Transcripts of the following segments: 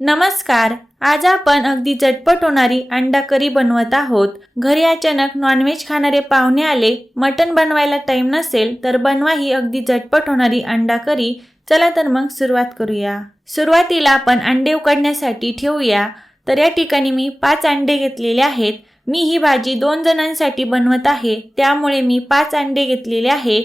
नमस्कार. आज आपण अगदी झटपट होणारी अंडा करी बनवत आहोत. घरी अचानक नॉनव्हेज खाणारे पाहुणे आले. मटण बनवायला टाईम नसेल तर बनवा ही अगदी झटपट होणारी अंडा करी. चला तर मग सुरुवात करूया. सुरुवातीला आपण अंडे उकडण्यासाठी ठेवूया. तर या ठिकाणी मी पाच अंडे घेतलेले आहेत. मी ही भाजी दोन जणांसाठी बनवत आहे त्यामुळे मी पाच अंडे घेतलेले आहे.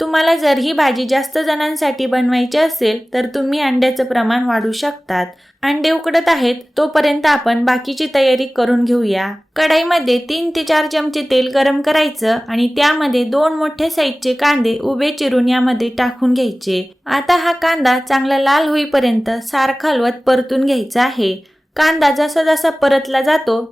तुम्हाला जर ही भाजी जास्त जणांसाठी बनवायची असेल तर तुम्ही अंड्याचं प्रमाण वाढू शकतात. अंडे उकडत आहेत तोपर्यंत आपण बाकीची तयारी करून घेऊया. कढाईमध्ये तीन ते चार चमचे तेल गरम करायचं आणि त्यामध्ये दोन मोठ्या साईजचे कांदे उभे चिरून यामध्ये टाकून घ्यायचे. आता हा कांदा चांगला लाल होईपर्यंत सारखा हलवत परतून घ्यायचा आहे. कांदा जसा जसा परतला जातो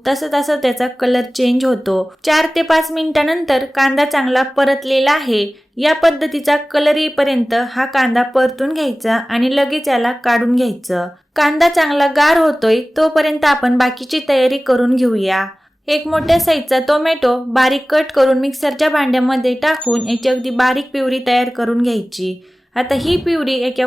तसं तसं त्याचा कलर चेंज होतो. चार ते पाच मिनिटानंतर कांदा चांगला परतलेला आहे. या पद्धतीचा कलर येईपर्यंत हा कांदा परतून घ्यायचा आणि लगेच याला काढून घ्यायचं. कांदा चांगला गार होतोय तोपर्यंत आपण बाकीची तयारी करून घेऊया. एक मोठ्या साईजचा टोमॅटो बारीक कट करून मिक्सरच्या भांड्यामध्ये टाकून याची अगदी बारीक पिवरी तयार करून घ्यायची. आता ही पिवरी एका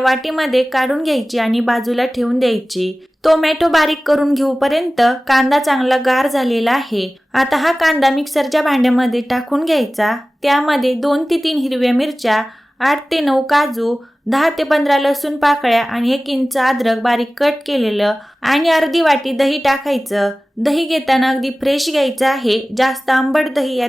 वाटीमध्ये काढून घ्यायची आणि बाजूला ठेवून द्यायची. टोमॅटो बारीक करून घेऊपर्यंत कांदा चांगला गार झालेला आहे. आता हा कांदा मिक्सरच्या भांड्यामध्ये टाकून घ्यायचा. त्यामध्ये दोन ते तीन हिरव्या मिरच्या आठ ते नऊ काजू दहा ते पंधरा लसूण पाकळ्या आणि एक इंच अद्रक बारीक कट केलेलं आणि अर्धी वाटी दही टाकायचं. दही घेताना अगदी फ्रेश घ्यायचं आहे. जास्त आंबट दही या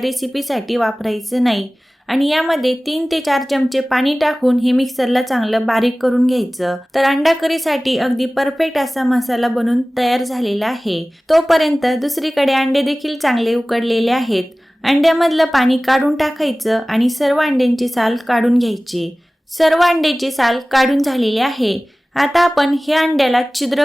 रेसिपीसाठी वापरायचं नाही. आणि यामध्ये तीन ते चार चमचे पाणी टाकून हे मिक्सरला चांगलं बारीक करून घ्यायचं. तर अंडा करीसाठी अगदी परफेक्ट असा मसाला बनून तयार झालेला आहे. तोपर्यंत दुसरीकडे अंडे देखील चांगले उकडलेले आहेत. अंड्यामधलं पाणी काढून टाकायचं आणि सर्व अंड्यांची साल काढून घ्यायची. सर्व अंड्याची साल काढून झालेली आहे. आता आपण हे अंड्याला छिद्र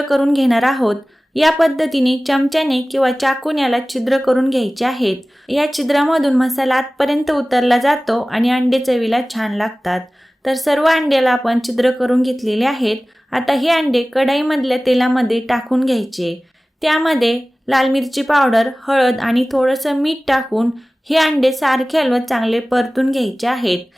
करून घेणार आहोत. या पद्धतीने चमच्याने किंवा चाकून याला छिद्र करून घ्यायचे आहेत. या छिद्रामधून मसाला आतपर्यंत उतरला जातो आणि अंडे चवीला छान लागतात. तर सर्व अंड्याला आपण छिद्र करून घेतलेले आहेत. आता हे अंडे कढईमधल्या तेलामध्ये टाकून घ्यायचे. त्यामध्ये लाल मिरची पावडर हळद आणि थोडंसं मीठ टाकून हे अंडे सारखे हलवत चांगले परतून घ्यायचे आहेत.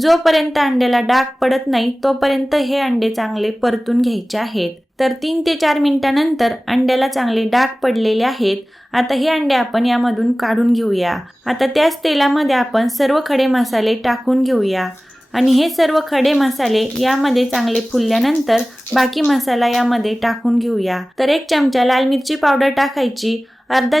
जोपर्यंत अंड्याला डाग पडत नाही तोपर्यंत हे अंडे चांगले परतून घ्यायचे आहेत. तर तीन ते चार मिनिटानंतर अंड्याला चांगले डाग पडलेले आहेत. आता हे अंडे आपण यामधून काढून घेऊया. आता त्याच तेलामध्ये आपण सर्व खडे मसाले टाकून घेऊया. आणि हे सर्व खडे मसाले यामध्ये चांगले फुलल्यानंतर बाकी मसाला यामध्ये टाकून घेऊया. तर एक चमचा लाल मिरची पावडर टाकायची अर्धा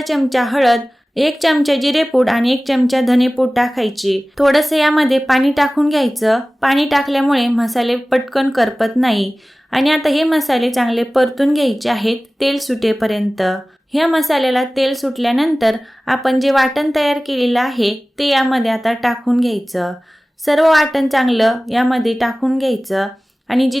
चमचा हळद एक चमचा जिरेपूड आणि एक चमचा धनेपूड टाकायची. थोडंसं यामध्ये पाणी टाकून घ्यायचं. पाणी टाकल्यामुळे मसाले पटकन करपत नाही. आणि आता हे मसाले चांगले परतून घ्यायचे आहेत तेल सुटेपर्यंत. ह्या मसाल्याला तेल सुटल्यानंतर आपण जे वाटण तयार केलेलं आहे ते यामध्ये आता टाकून घ्यायचं. सर्व वाटण चांगलं यामध्ये टाकून घ्यायचं. आणि जी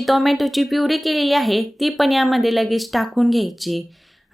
टोमॅटोची प्युरी केलेली आहे ती पण यामध्ये लगेच टाकून घ्यायची.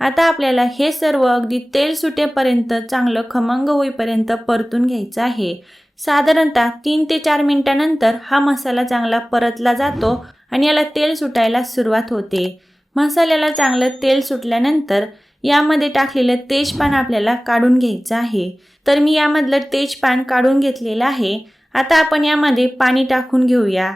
आता आपल्याला हे सर्व अगदी तेल सुटेपर्यंत चांगलं खमंग होईपर्यंत परतून घ्यायचं आहे. साधारणतः तीन ते चार मिनिटानंतर हा मसाला चांगला परतला जातो आणि याला तेल सुटायला सुरुवात होते. मसाल्याला चांगलं तेल सुटल्यानंतर यामध्ये टाकलेलं तेजपान आपल्याला काढून घ्यायचं आहे. तर मी यामधलं तेजपान काढून घेतलेलं आहे. आता आपण यामध्ये पाणी टाकून घेऊया.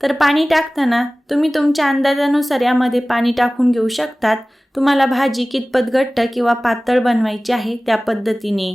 तर पाणी टाकताना तुम्ही तुमच्या अंदाजानुसार यामध्ये पाणी टाकून घेऊ शकतात. तुम्हाला भाजी कितपत घट्ट किंवा पातळ बनवायची आहे त्या पद्धतीने.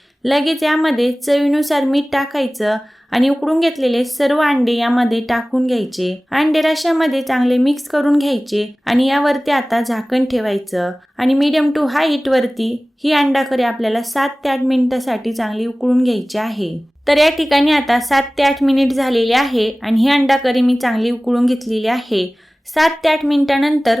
लगेच यामध्ये चवीनुसार मीठ टाकायचं आणि उकडून घेतलेले सर्व अंडे यामध्ये टाकून घ्यायचे. अंडे रशामध्ये चांगले मिक्स करून घ्यायचे आणि यावरती आता झाकण ठेवायचं. आणि मीडियम टू हाय हीटवरती ही अंडा करी आपल्याला सात ते आठ मिनिटासाठी चांगली उकळून घ्यायची आहे. तर या ठिकाणी आता सात ते आठ मिनिट झालेले आहे आणि ही अंडा करी मी चांगली उकळून घेतलेली आहे. सात ते आठ मिनिटानंतर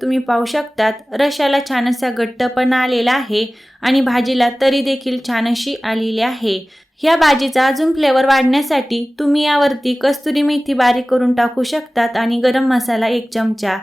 तुम्ही पाहू शकतात रशाला छान असा घट्टपणा आलेला आहे आणि भाजीला तरी देखील छान अशी आलेली आहे. ह्या भाजीचा अजून फ्लेवर वाढण्यासाठी तुम्ही यावरती कस्तुरी मेथी बारीक करून टाकू शकतात आणि गरम मसाला एक चमचा.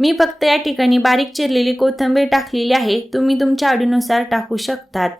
मी फक्त या ठिकाणी बारीक चिरलेली कोथिंबीर टाकलेली आहे तुम्ही तुमच्या आवडीनुसार टाकू शकतात.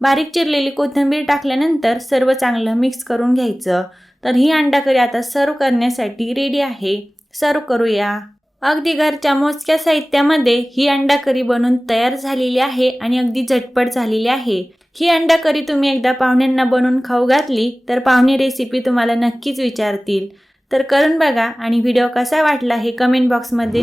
बारीक चिरलेली कोथिंबीर टाकल्यानंतर सर्व चांगलं मिक्स करून घ्यायचं. तर ही अंडाकरी आता सर्व करण्यासाठी रेडी आहे. सर्व करूया. अगदी घरच्या मोजक्या साहित्यामध्ये ही अंडाकरी बनवून बनून तयार झालेली आहे आणि अगदी झटपट झालेली आहे. ही अंडाकरी तुम्ही एकदा पाहुण्यांना बनवून खाऊ घातली तर पाहुणे रेसिपी तुम्हाला नक्कीच विचारतील. तर करून बघा आणि व्हिडिओ कसा वाटला हे कमेंट बॉक्समध्ये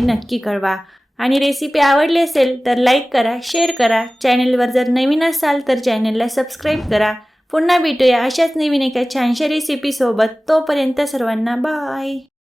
नक्की कळवा. आणि रेसिपी आवडली असेल तर लाईक करा शेअर करा. चॅनेलवर जर नवीन असाल तर चॅनेलला सबस्क्राईब करा. पुन्हा भेटूया अशाच नवीन एका छानशा रेसिपीसोबत तोपर्यंत सर्वांना बाय